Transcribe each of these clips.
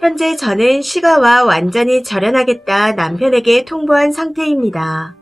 현재 저는 시가와 완전히 절연하겠다 남편에게 통보한 상태입니다.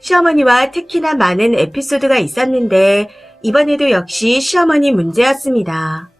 시어머니와 특히나 많은 에피소드가 있었는데 이번에도 역시 시어머니 문제였습니다.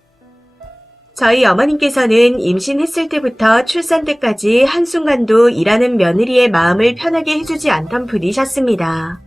저희 어머님께서는 임신했을 때부터 출산 때까지 한순간도 일하는 며느리의 마음을 편하게 해주지 않던 분이셨습니다.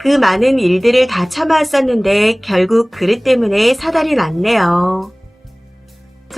그 많은 일들을 다 참아왔었는데 결국 그릇 때문에 사달이 났네요.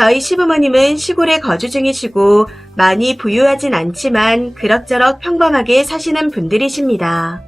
저희 시부모님은 시골에 거주 중이시고 많이 부유하진 않지만 그럭저럭 평범하게 사시는 분들이십니다.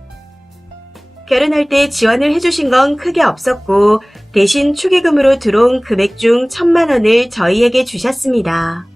결혼할 때 지원을 해주신 건 크게 없었고 대신 축의금으로 들어온 금액 중 천만 원을 저희에게 주셨습니다.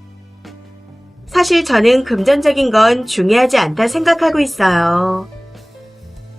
사실 저는 금전적인 건 중요하지 않다 생각하고 있어요.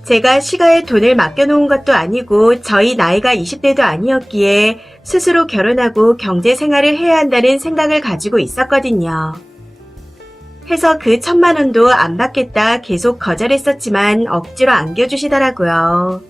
제가 시가에 돈을 맡겨놓은 것도 아니고 저희 나이가 20대도 아니었기에 스스로 결혼하고 경제 생활을 해야 한다는 생각을 가지고 있었거든요. 해서 그 천만 원도 안 받겠다 계속 거절했었지만 억지로 안겨주시더라고요.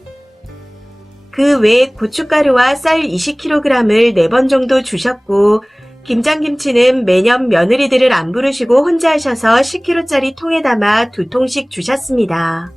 그 외에 고춧가루와 쌀 20kg을 4번 정도 주셨고 김장김치는 매년 며느리들을 안 부르시고 혼자 하셔서 10kg짜리 통에 담아 두 통씩 주셨습니다.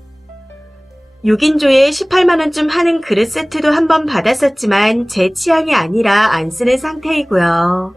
6인조에 18만원쯤 하는 그릇 세트도 한번 받았었지만 제 취향이 아니라 안 쓰는 상태이고요.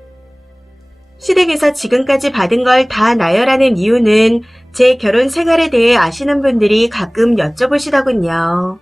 시댁에서 지금까지 받은 걸 다 나열하는 이유는 제 결혼 생활에 대해 아시는 분들이 가끔 여쭤보시더군요.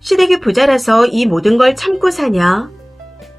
시댁이 부자라서 이 모든 걸 참고 사냐?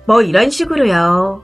뭐 이런 식으로요.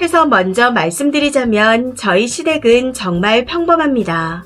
해서 먼저 말씀드리자면 저희 시댁은 정말 평범합니다.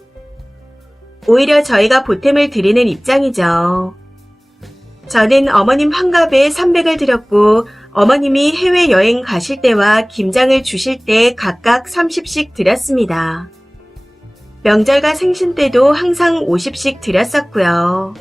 오히려 저희가 보탬을 드리는 입장이죠. 저는 어머님 환갑에 300을 드렸고 어머님이 해외여행 가실 때와 김장을 주실 때 각각 30씩 드렸습니다. 명절과 생신 때도 항상 50씩 드렸었고요.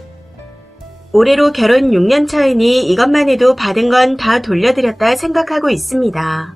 올해로 결혼 6년 차이니 이것만 해도 받은 건 다 돌려드렸다 생각하고 있습니다.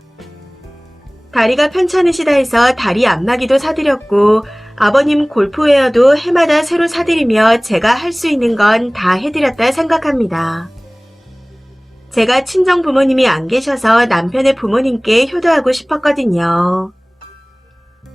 다리가 편찮으시다 해서 다리 안마기도 사드렸고 아버님 골프웨어도 해마다 새로 사드리며 제가 할 수 있는 건 다 해드렸다 생각합니다. 제가 친정 부모님이 안 계셔서 남편의 부모님께 효도하고 싶었거든요.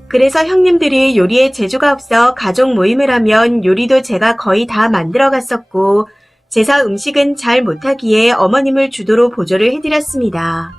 그래서 형님들이 요리에 재주가 없어 가족 모임을 하면 요리도 제가 거의 다 만들어 갔었고 제사 음식은 잘 못하기에 어머님을 주도로 보조를 해드렸습니다.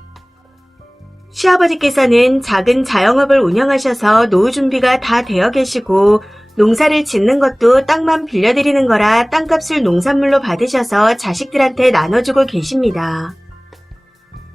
시아버지께서는 작은 자영업을 운영하셔서 노후 준비가 다 되어 계시고 농사를 짓는 것도 땅만 빌려드리는 거라 땅값을 농산물로 받으셔서 자식들한테 나눠주고 계십니다.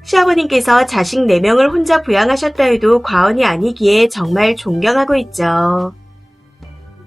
시아버님께서 자식 4명을 혼자 부양하셨다 해도 과언이 아니기에 정말 존경하고 있죠.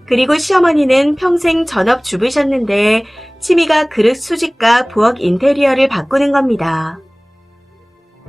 그리고 시어머니는 평생 전업 주부셨는데 취미가 그릇 수집과 부엌 인테리어를 바꾸는 겁니다.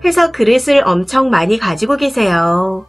해서 그릇을 엄청 많이 가지고 계세요.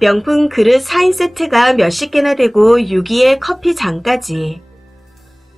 명품 그릇 4인 세트가 몇십 개나 되고 6기에 커피 잔까지.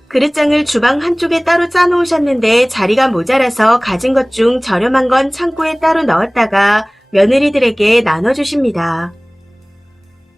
그릇장을 주방 한쪽에 따로 짜놓으셨는데 자리가 모자라서 가진 것 중 저렴한 건 창고에 따로 넣었다가 며느리들에게 나눠주십니다.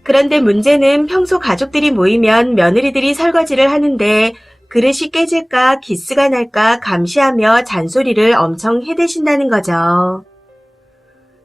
그런데 문제는 평소 가족들이 모이면 며느리들이 설거지를 하는데 그릇이 깨질까 기스가 날까 감시하며 잔소리를 엄청 해대신다는 거죠.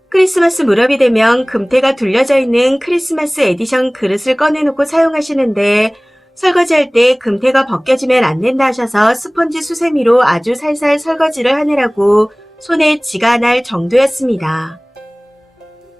크리스마스 무렵이 되면 금태가 둘려져 있는 크리스마스 에디션 그릇을 꺼내놓고 사용하시는데 설거지할 때 금태가 벗겨지면 안 된다 하셔서 스펀지 수세미로 아주 살살 설거지를 하느라고 손에 쥐가 날 정도였습니다.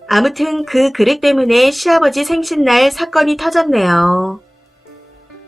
아무튼 그 그릇 때문에 시아버지 생신날 사건이 터졌네요.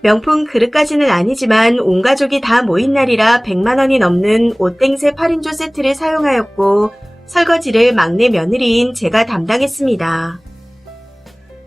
명품 그릇까지는 아니지만 온 가족이 다 모인 날이라 100만 원이 넘는 옷땡새 8인조 세트를 사용하였고 설거지를 막내 며느리인 제가 담당했습니다.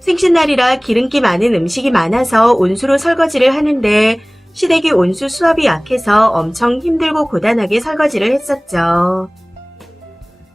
생신날이라 기름기 많은 음식이 많아서 온수로 설거지를 하는데 시댁이 온수 수압이 약해서 엄청 힘들고 고단하게 설거지를 했었죠.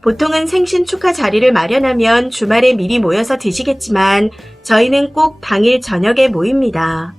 보통은 생신 축하 자리를 마련하면 주말에 미리 모여서 드시겠지만 저희는 꼭 당일 저녁에 모입니다.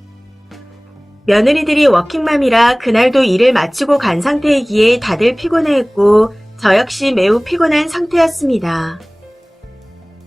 며느리들이 워킹맘이라 그날도 일을 마치고 간 상태이기에 다들 피곤해했고 저 역시 매우 피곤한 상태였습니다.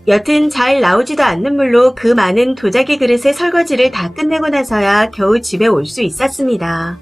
여튼 잘 나오지도 않는 물로 그 많은 도자기 그릇의 설거지를 다 끝내고 나서야 겨우 집에 올 수 있었습니다.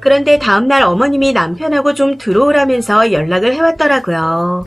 그런데 다음날 어머님이 남편하고 좀 들어오라면서 연락을 해왔더라고요.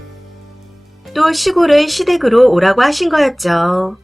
또 시골을 시댁으로 오라고 하신 거였죠.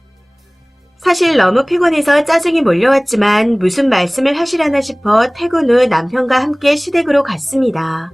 사실 너무 피곤해서 짜증이 몰려왔지만 무슨 말씀을 하시려나 싶어 퇴근 후 남편과 함께 시댁으로 갔습니다.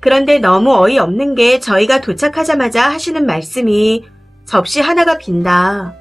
그런데 너무 어이없는 게 저희가 도착하자마자 하시는 말씀이 접시 하나가 빈다.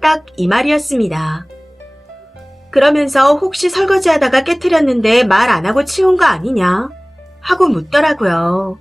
딱 이 말이었습니다. 그러면서 혹시 설거지 하다가 깨뜨렸는데 말 안 하고 치운 거 아니냐? 하고 묻더라고요.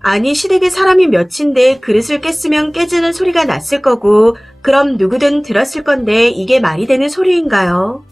아니, 시댁에 사람이 몇인데 그릇을 깼으면 깨지는 소리가 났을 거고, 그럼 누구든 들었을 건데 이게 말이 되는 소리인가요?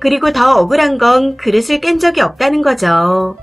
그리고 더 억울한 건 그릇을 깬 적이 없다는 거죠.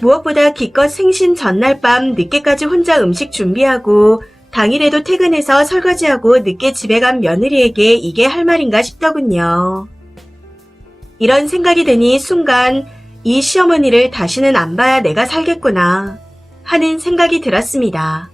무엇보다 기껏 생신 전날 밤 늦게까지 혼자 음식 준비하고 당일에도 퇴근해서 설거지하고 늦게 집에 간 며느리에게 이게 할 말인가 싶더군요. 이런 생각이 드니 순간 이 시어머니를 다시는 안 봐야 내가 살겠구나 하는 생각이 들었습니다.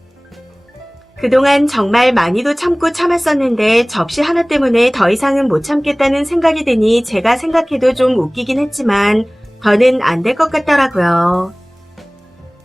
그동안 정말 많이도 참고 참았었는데 접시 하나 때문에 더 이상은 못 참겠다는 생각이 드니 제가 생각해도 좀 웃기긴 했지만 더는 안 될 것 같더라고요.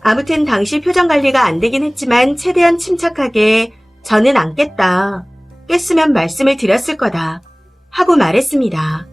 아무튼 당시 표정 관리가 안 되긴 했지만 최대한 침착하게 저는 안 깼다. 깼으면 말씀을 드렸을 거다. 하고 말했습니다.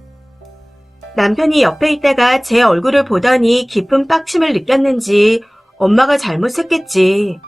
남편이 옆에 있다가 제 얼굴을 보더니 깊은 빡심을 느꼈는지 엄마가 잘못했겠지.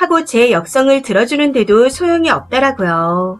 하고 제 역성을 들어주는데도 소용이 없더라고요.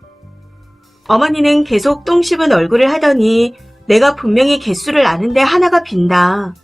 어머니는 계속 똥 씹은 얼굴을 하더니 내가 분명히 개수를 아는데 하나가 빈다.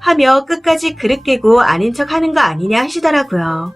하며 끝까지 그릇 깨고 아닌 척 하는 거 아니냐 하시더라고요.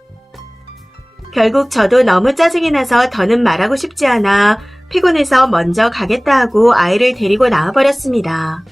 결국 저도 너무 짜증이 나서 더는 말하고 싶지 않아 피곤해서 먼저 가겠다 하고 아이를 데리고 나와버렸습니다.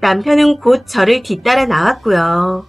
남편은 곧 저를 뒤따라 나왔고요.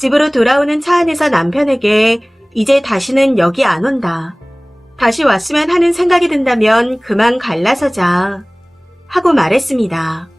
집으로 돌아오는 차 안에서 남편에게 이제 다시는 여기 안 온다. 다시 왔으면 하는 생각이 든다면 그만 갈라서자. 하고 말했습니다.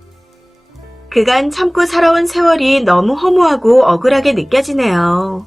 그간 참고 살아온 세월이 너무 허무하고 억울하게 느껴지네요.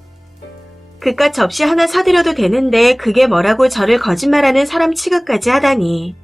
그깟 접시 하나 사드려도 되는데 그게 뭐라고 저를 거짓말하는 사람 취급까지 하다니.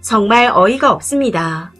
정말 어이가 없습니다.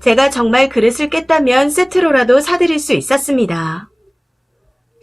제가 정말 그릇을 깼다면 세트로라도 사드릴 수 있었습니다.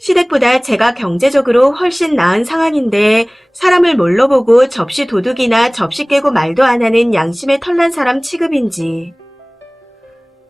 시댁보다 제가 경제적으로 훨씬 나은 상황인데 사람을 뭘로 보고 접시 도둑이나 접시 깨고 말도 안 하는 양심의 털난 사람 취급인지.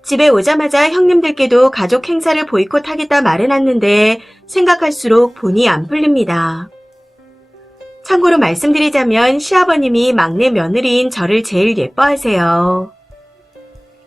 집에 오자마자 형님들께도 가족 행사를 보이콧하겠다 말해놨는데 생각할수록 본이 안 풀립니다. 참고로 말씀드리자면 시아버님이 막내 며느리인 저를 제일 예뻐하세요.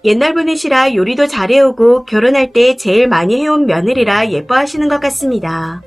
옛날 분이시라 요리도 잘해오고 결혼할 때 제일 많이 해온 며느리라 예뻐하시는 것 같습니다.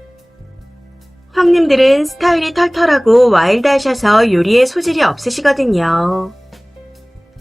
형님들은 스타일이 털털하고 와일드하셔서 요리에 소질이 없으시거든요.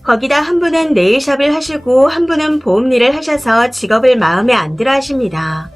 거기다 한 분은 네일샵을 하시고 한 분은 보험 일을 하셔서 직업을 마음에 안 들어 하십니다.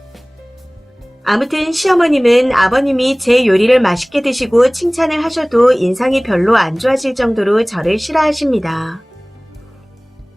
아무튼 시어머님은 아버님이 제 요리를 맛있게 드시고 칭찬을 하셔도 인상이 별로 안 좋아질 정도로 저를 싫어하십니다.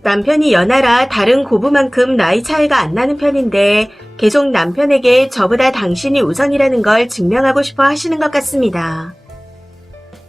남편이 연하라 다른 고부만큼 나이 차이가 안 나는 편인데 계속 남편에게 저보다 당신이 우선이라는 걸 증명하고 싶어 하시는 것 같습니다.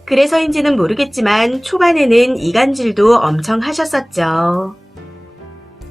그래서인지는 모르겠지만 초반에는 이간질도 엄청 하셨었죠.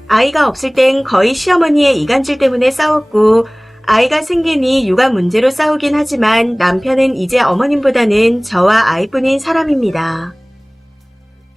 아이가 없을 땐 거의 시어머니의 이간질 때문에 싸웠고 아이가 생기니 육아 문제로 싸우긴 하지만 남편은 이제 어머님보다는 저와 아이뿐인 사람입니다.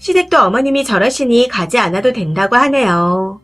시댁도 어머님이 저러시니 가지 않아도 된다고 하네요.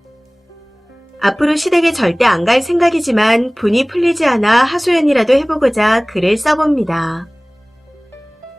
앞으로 시댁에 절대 안 갈 생각이지만 분이 풀리지 않아 하소연이라도 해보고자 글을 써봅니다.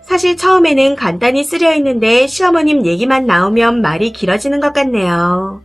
사실 처음에는 간단히 쓰려 했는데 시어머님 얘기만 나오면 말이 길어지는 것 같네요.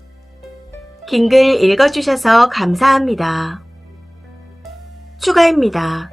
긴 글 읽어주셔서 감사합니다. 추가입니다.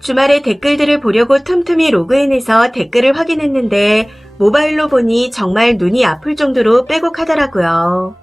주말에 댓글들을 보려고 틈틈이 로그인해서 댓글을 확인했는데 모바일로 보니 정말 눈이 아플 정도로 빼곡하더라고요.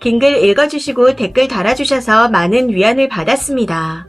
긴 글 읽어주시고 댓글 달아주셔서 많은 위안을 받았습니다.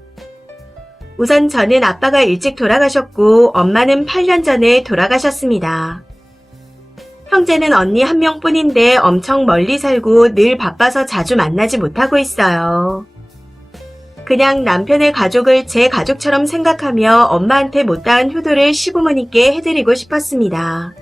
우선 저는 아빠가 일찍 돌아가셨고 엄마는 8년 전에 돌아가셨습니다. 형제는 언니 한 명뿐인데 엄청 멀리 살고 늘 바빠서 자주 만나지 못하고 있어요. 그냥 남편의 가족을 제 가족처럼 생각하며 엄마한테 못다한 효도를 시부모님께 해드리고 싶었습니다.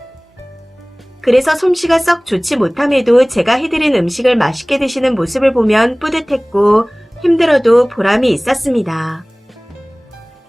그래서 솜씨가 썩 좋지 못함에도 제가 해드린 음식을 맛있게 드시는 모습을 보면 뿌듯했고 힘들어도 보람이 있었습니다.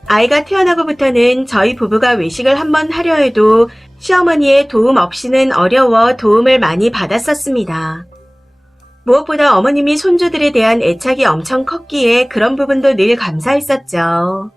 아이가 태어나고부터는 저희 부부가 외식을 한번 하려 해도 시어머니의 도움 없이는 어려워 도움을 많이 받았었습니다. 무엇보다 어머님이 손주들에 대한 애착이 엄청 컸기에 그런 부분도 늘 감사했었죠.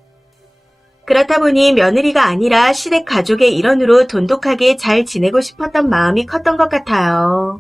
그렇다 보니 며느리가 아니라 시댁 가족의 일원으로 돈독하게 잘 지내고 싶었던 마음이 컸던 것 같아요.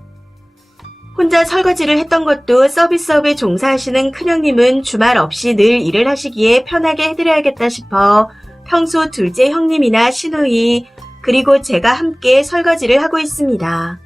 혼자 설거지를 했던 것도 서비스업에 종사하시는 큰형님은 주말 없이 늘 일을 하시기에 편하게 해드려야겠다 싶어 평소 둘째 형님이나 시누이 그리고 제가 함께 설거지를 하고 있습니다.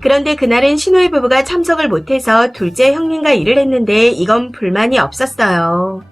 그런데 그날은 시누이 부부가 참석을 못해서 둘째 형님과 일을 했는데 이건 불만이 없었어요.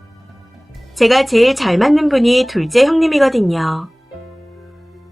제가 제일 잘 맞는 분이 둘째 형님이거든요.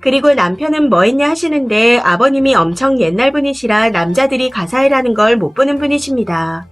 그리고 남편은 뭐 했냐 하시는데 아버님이 엄청 옛날 분이시라 남자들이 가사일하는 걸 못 보는 분이십니다.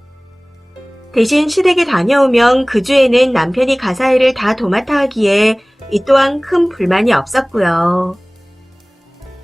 대신 시댁에 다녀오면 그 주에는 남편이 가사일을 다 도맡아 하기에 이 또한 큰 불만이 없었고요.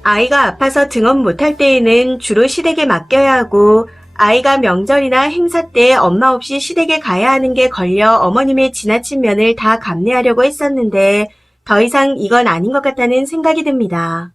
아이가 아파서 등원 못할 때에는 주로 시댁에 맡겨야 하고 아이가 명절이나 행사 때 엄마 없이 시댁에 가야 하는 게 걸려 어머님의 지나친 면을 다 감내하려고 했었는데 더 이상 이건 아닌 것 같다는 생각이 듭니다.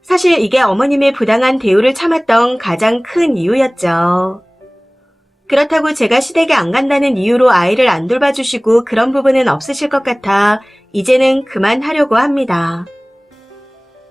사실 이게 어머님의 부당한 대우를 참았던 가장 큰 이유였죠. 그렇다고 제가 시댁에 안 간다는 이유로 아이를 안 돌봐주시고 그런 부분은 없으실 것 같아 이제는 그만하려고 합니다.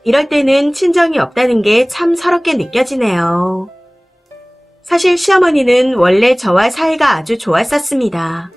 이럴 때는 친정이 없다는 게 참 서럽게 느껴지네요. 사실 시어머니는 원래 저와 사이가 아주 좋았었습니다.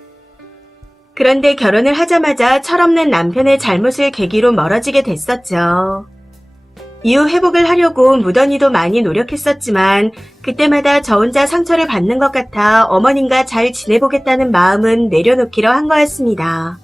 그런데 결혼을 하자마자 철없는 남편의 잘못을 계기로 멀어지게 됐었죠. 이후 회복을 하려고 무던히도 많이 노력했었지만 그때마다 저 혼자 상처를 받는 것 같아 어머님과 잘 지내보겠다는 마음은 내려놓기로 한 거였습니다.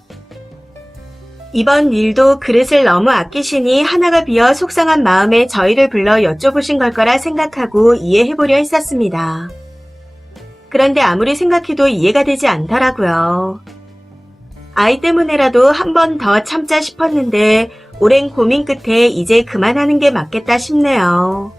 이번 일도 그릇을 너무 아끼시니 하나가 비어 속상한 마음에 저희를 불러 여쭤보신 걸 거라 생각하고 이해해보려 했었습니다. 그런데 아무리 생각해도 이해가 되지 않더라고요. 아이 때문에라도 한 번 더 참자 싶었는데 오랜 고민 끝에 이제 그만하는 게 맞겠다 싶네요.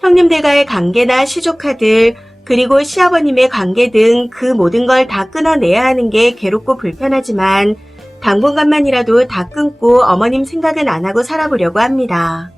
형님들과의 관계나 시조카들, 그리고 시아버님의 관계 등 그 모든 걸 다 끊어내야 하는 게 괴롭고 불편하지만 당분간만이라도 다 끊고 어머님 생각은 안 하고 살아보려고 합니다.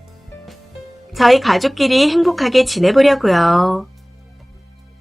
저희 가족끼리 행복하게 지내보려고요.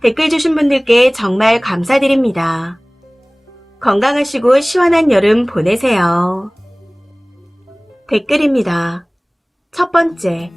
댓글 주신 분들께 정말 감사드립니다. 건강하시고 시원한 여름 보내세요. 댓글입니다. 첫 번째.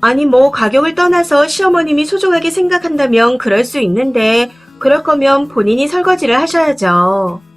아니, 뭐, 가격을 떠나서 시어머님이 소중하게 생각한다면 그럴 수 있는데, 그럴 거면 본인이 설거지를 하셔야죠.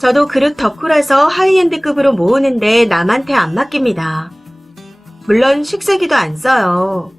저도 그릇 덕후라서 하이엔드급으로 모으는데 남한테 안 맡깁니다. 물론 식세기도 안 써요.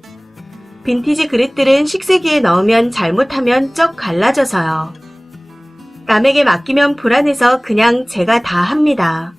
빈티지 그릇들은 식세기에 넣으면 잘못하면 쩍 갈라져서요. 남에게 맡기면 불안해서 그냥 제가 다 합니다.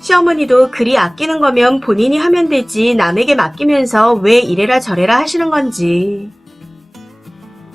시어머니도 그리 아끼는 거면 본인이 하면 되지 남에게 맡기면서 왜 이래라 저래라 하시는 건지.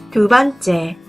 두 번째.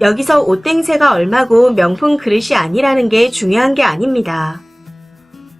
여기서 옷땡새가 얼마고 명품 그릇이 아니라는 게 중요한 게 아닙니다.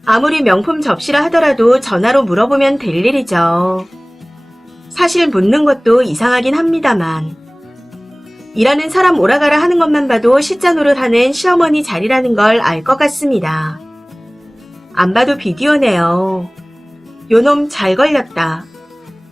아무리 명품 접시라 하더라도 전화로 물어보면 될 일이죠. 사실 묻는 것도 이상하긴 합니다만. 일하는 사람 오라가라 하는 것만 봐도 시자 노릇 하는 시어머니 자리라는 걸 알 것 같습니다. 안 봐도 비디오네요. 요놈 잘 걸렸다.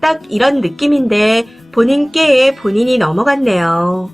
딱 이런 느낌인데 본인 깨에 본인이 넘어갔네요.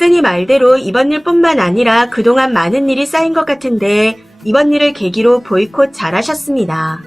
쓰니 말대로 이번 일뿐만 아니라 그동안 많은 일이 쌓인 것 같은데 이번 일을 계기로 보이콧 잘하셨습니다.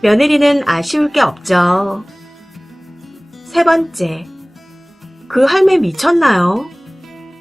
며느리는 아쉬울 게 없죠. 세 번째. 그 할매 미쳤나요?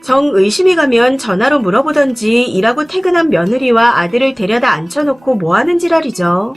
정 의심이 가면 전화로 물어보던지 일하고 퇴근한 며느리와 아들을 데려다 앉혀놓고 뭐하는 지랄이죠.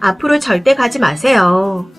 앞으로 절대 가지 마세요.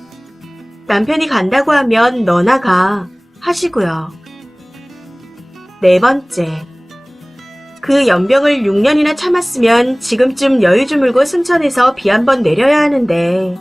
남편이 간다고 하면 너나 가 하시고요. 네 번째. 그 연병을 6년이나 참았으면 지금쯤 여유 주물고 순천에서 비 한번 내려야 하는데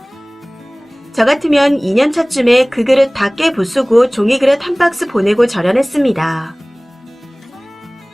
저 같으면 2년 차쯤에 그 그릇 다 깨 부수고 종이 그릇 한 박스 보내고 절연했습니다.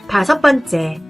다섯 번째.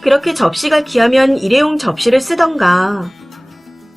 그렇게 접시가 귀하면 일회용 접시를 쓰던가.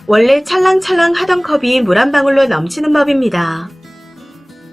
원래 찰랑찰랑 하던 컵이 물 한 방울로 넘치는 법입니다.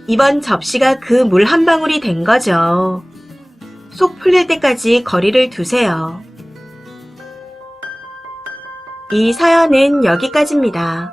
이번 접시가 그 물 한 방울이 된 거죠. 속 풀릴 때까지 거리를 두세요. 이 사연은 여기까지입니다.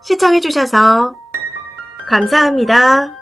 시청해주셔서 감사합니다.